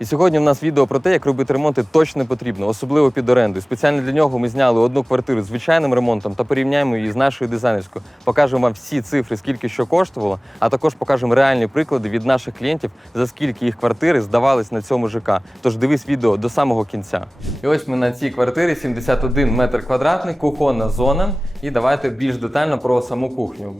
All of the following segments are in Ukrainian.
І сьогодні в нас відео про те, як робити ремонти точно потрібно, особливо під оренду. Спеціально для нього ми зняли одну квартиру з звичайним ремонтом та порівняємо її з нашою дизайнерською. Покажемо вам всі цифри, скільки що коштувало, а також покажемо реальні приклади від наших клієнтів, за скільки їх квартири здавались на цьому ЖК. Тож дивись відео до самого кінця. І ось ми на цій квартирі 71 метр квадратний, кухонна зона. І давайте більш детально про саму кухню.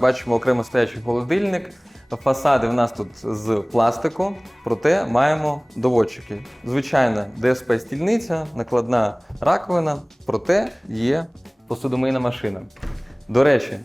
Бачимо окремо стоячий холодильник. Фасади в нас тут з пластику, проте маємо доводчики. Звичайна ДСП стільниця, накладна раковина, проте є посудомийна машина. До речі,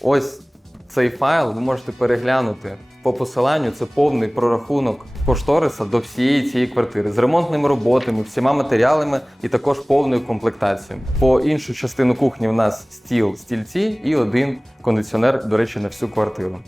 ось цей файл ви можете переглянути по посиланню. Це повний прорахунок кошториса до всієї цієї квартири з ремонтними роботами, всіма матеріалами і також повною комплектацією. По іншу частину кухні в нас стіл, стільці і один кондиціонер, до речі, на всю квартиру.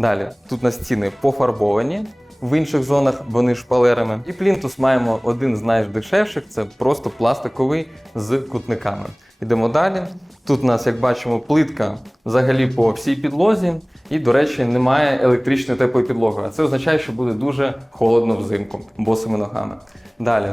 Далі тут на стіни пофарбовані. В інших зонах вони шпалерами. І плінтус маємо один з найдешевших, це просто пластиковий з кутниками. Йдемо далі. Тут у нас, як бачимо, плитка взагалі по всій підлозі, і, до речі, немає електричної теплої підлоги. А це означає, що буде дуже холодно взимку босими ногами. Далі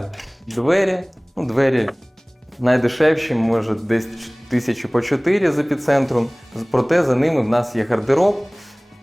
двері. Ну, двері найдешевші, може десь тисячі по 4 з епіцентром. Проте за ними в нас є гардероб.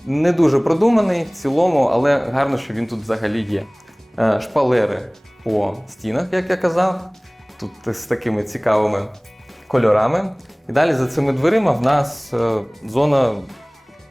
Не дуже продуманий в цілому, але гарно, що він тут взагалі є. Е, Шпалери по стінах, як я казав, тут з такими цікавими кольорами. І далі за цими дверима в нас е, зона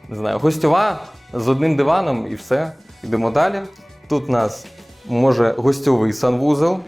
не знаю, гостьова з одним диваном і все. Йдемо далі. Тут у нас може гостьовий санвузол,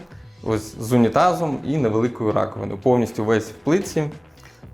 ось з унітазом і невеликою раковиною. Повністю весь в плитці.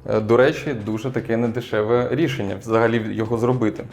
Е, До речі, дуже таке недешеве рішення взагалі його зробити.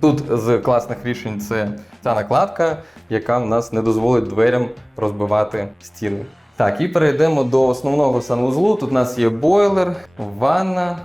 Тут з класних рішень це ця накладка, яка в нас не дозволить дверям розбивати стіни. Так, і перейдемо до основного санвузлу. Тут у нас є бойлер, ванна.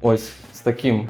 Ось з таким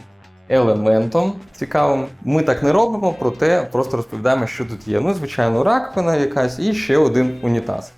елементом цікавим. Ми так не робимо, проте просто розповідаємо, що тут є. Ну, звичайно, раковина якась і ще один унітаз.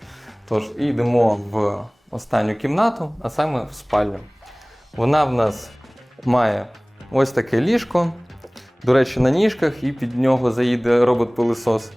Тож і йдемо в останню кімнату, а саме в спальню. Вона в нас має ось таке ліжко. До речі, на ніжках, і під нього заїде робот-пилисос.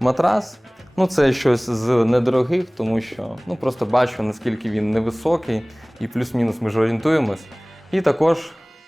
Матрас. Ну, це щось з недорогих, тому що ну, просто бачу, наскільки він невисокий, і плюс-мінус ми ж орієнтуємось. І також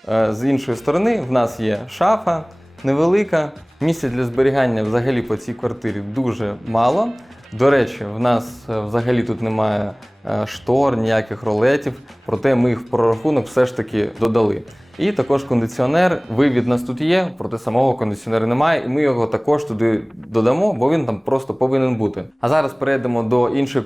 е, з іншої сторони в нас є шафа невелика. Місця для зберігання взагалі по цій квартирі дуже мало. До речі, в нас е, взагалі тут немає е, штор, ніяких ролетів, проте ми їх в прорахунок все ж таки додали. І також кондиціонер. Вивід нас тут є, проте самого кондиціонера немає, і ми його також туди додамо, бо він там просто повинен бути. А зараз перейдемо до іншої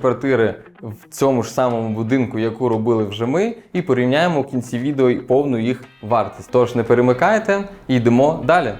квартири в цьому ж самому будинку, яку робили вже ми, і порівняємо в кінці відео повну їх вартість. Тож не перемикайте і йдемо далі.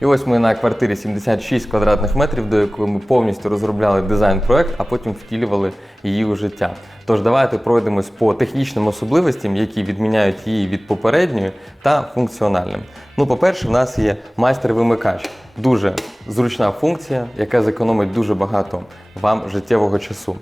І ось ми на квартирі 76 квадратних метрів, до якої ми повністю розробляли дизайн-проект, а потім втілювали її у життя. Тож давайте пройдемось по технічним особливостям, які відміняють її від попередньої та функціональним. Ну, по-перше, в нас є майстер-вимикач. Дуже зручна функція, яка зекономить дуже багато вам життєвого часу.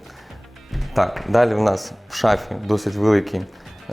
Так, далі в нас в шафі досить великий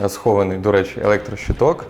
е, схований, до речі, електрощиток.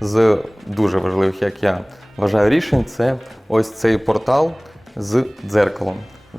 З дуже важливих, як я вважаю, рішень це ось цей портал з дзеркалом.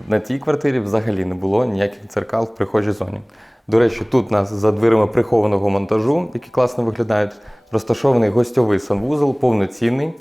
На тій квартирі взагалі не було ніяких дзеркал в прихожій зоні. До речі, тут у нас за дверима прихованого монтажу, які класно виглядають, розташований гостьовий санвузол, повноцінний.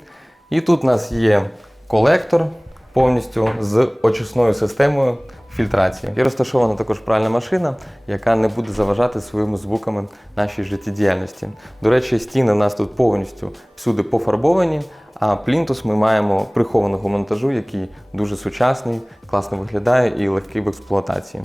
І тут у нас є колектор повністю з очисною системою фільтрації. І розташована також пральна машина, яка не буде заважати своїми звуками нашій життєдіяльності. До речі, стіни у нас тут повністю всюди пофарбовані, а плінтус ми маємо прихованого монтажу, який дуже сучасний, класно виглядає і легкий в експлуатації.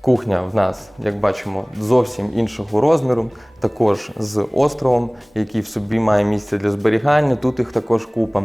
Кухня в нас, як бачимо, зовсім іншого розміру, також з островом, який в собі має місце для зберігання. Тут їх також купа.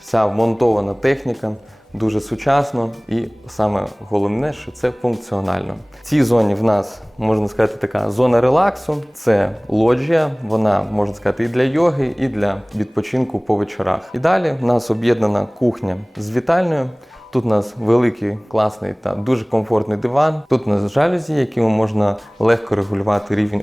Вся вмонтована техніка, дуже сучасно і саме головне, що це функціонально. В цій зоні в нас можна сказати така зона релаксу. Це лоджія. Вона можна сказати і для йоги, і для відпочинку по вечорах. І далі в нас об'єднана кухня з вітальною. Тут у нас великий, класний та дуже комфортний диван. Тут у нас жалюзі, якими можна легко регулювати рівень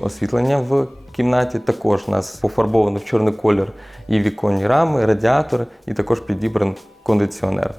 освітлення в кімнаті. Також у нас пофарбовано в чорний колір і віконні рами, радіатори, і також підібран кондиціонер.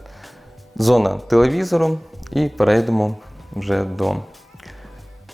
Зона телевізору, І перейдемо вже до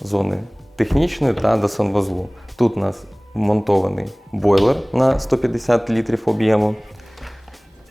зони технічної та до санвузлу. Тут у нас вмонтований бойлер на 150 літрів об'єму.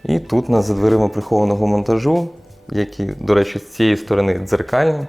І тут у нас за дверима прихованого монтажу, які, до речі, з цієї сторони дзеркальні,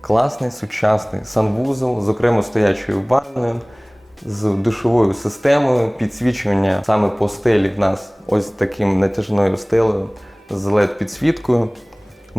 класний сучасний санвузол з окремо стоячою ванною, з душовою системою, підсвічування саме по стелі в нас ось таким натяжною стелею з LED-підсвіткою.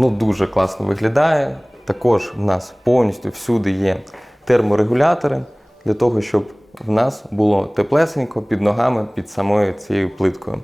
Ну, дуже класно виглядає. Також в нас повністю всюди є терморегулятори для того, щоб в нас було теплесенько під ногами під самою цією плиткою.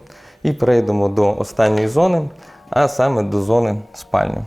І перейдемо до останньої зони, а саме до зони спальні.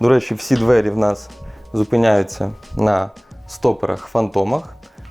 До речі, всі двері в нас зупиняються на стоперах-фантомах,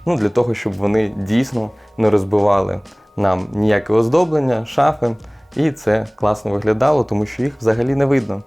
ну, для того, щоб вони дійсно не розбивали нам ніяке оздоблення, шафи. І це класно виглядало, тому що їх взагалі не видно.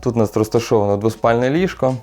Тут у нас розташовано двоспальне ліжко.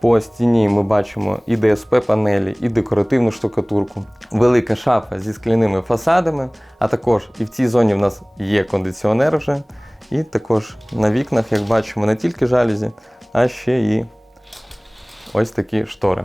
По стіні ми бачимо і ДСП-панелі, і декоративну штукатурку. Велика шафа зі скляними фасадами, а також і в цій зоні в нас є кондиціонер вже. І також на вікнах, як бачимо, не тільки жалюзі, а ще і ось такі штори.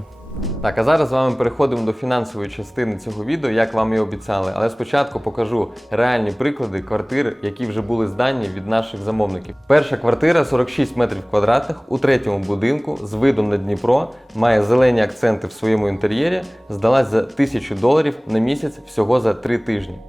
Так, а зараз з вами переходимо до фінансової частини цього відео, як вам і обіцяли. Але спочатку покажу реальні приклади квартир, які вже були здані від наших замовників. Перша квартира 46 метрів квадратних у третьому будинку з видом на Дніпро, має зелені акценти в своєму інтер'єрі, здалась за 1000 доларів на місяць всього за 3 тижні.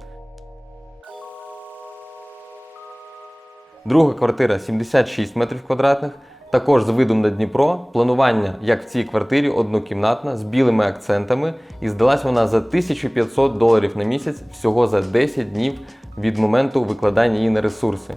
Друга квартира 76 метрів квадратних, також з видом на Дніпро. Планування, як в цій квартирі, однокімнатна з білими акцентами, і здалась вона за 1500 доларів на місяць всього за 10 днів від моменту викладання її на ресурси.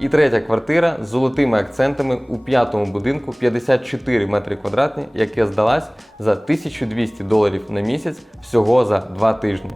І третя квартира з золотими акцентами у п'ятому будинку 54 метри квадратні, яка здалась за 1200 доларів на місяць всього за 2 тижні.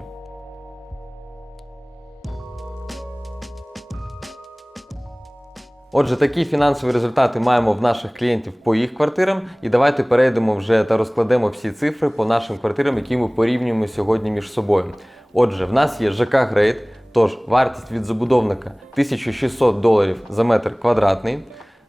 Отже, такі фінансові результати маємо в наших клієнтів по їх квартирам. І давайте перейдемо вже та розкладемо всі цифри по нашим квартирам, які ми порівнюємо сьогодні між собою. Отже, в нас є ЖК Грейд, тож вартість від забудовника 1600 доларів за метр квадратний.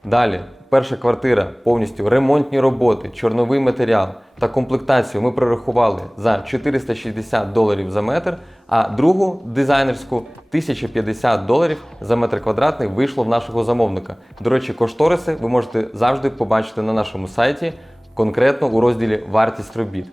Далі, перша квартира повністю ремонтні роботи, чорновий матеріал та комплектацію ми прорахували за 460 доларів за метр, а другу дизайнерську 1050 доларів за метр квадратний вийшло в нашого замовника. До речі, кошториси ви можете завжди побачити на нашому сайті, конкретно у розділі Вартість робіт.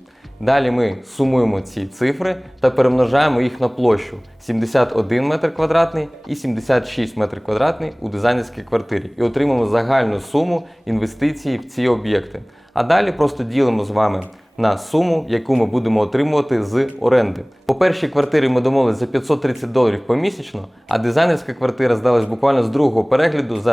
Далі ми сумуємо ці цифри та перемножаємо їх на площу 71 метр квадратний і 76 метр квадратний у дизайнерській квартирі і отримаємо загальну суму інвестицій в ці об'єкти. А далі просто ділимо з вами на суму, яку ми будемо отримувати з оренди. По першій квартирі ми домовились за 530 доларів помісячно, а дизайнерська квартира здалась буквально з другого перегляду за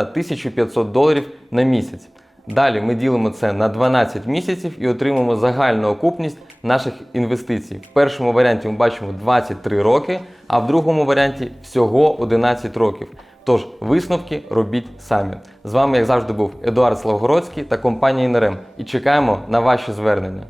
1500 доларів на місяць. Далі ми ділимо це на 12 місяців і отримуємо загальну окупність наших інвестицій. В першому варіанті ми бачимо 23 роки, а в другому варіанті всього 11 років. Тож висновки робіть самі. З вами, як завжди, був Едуард Славгородський та компанія НРМ. І чекаємо на ваші звернення.